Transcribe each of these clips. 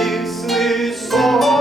Disse só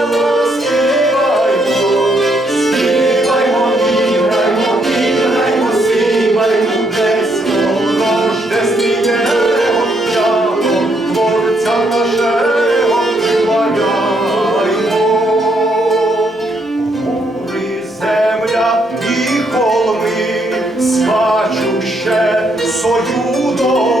союдом.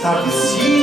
está visível.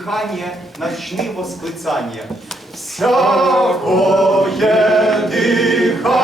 дихание, начни восклицание. Всякое дыхание.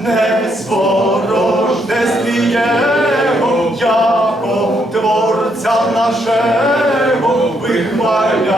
не сворождествієго, яко творця нашого вихваляймо,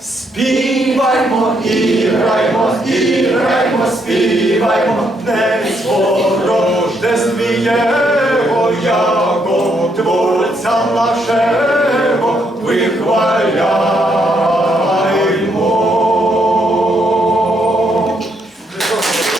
співаймо, іграймо, іграймо, співаймо, не сворождествієго, яко творця нашого вихваляймо.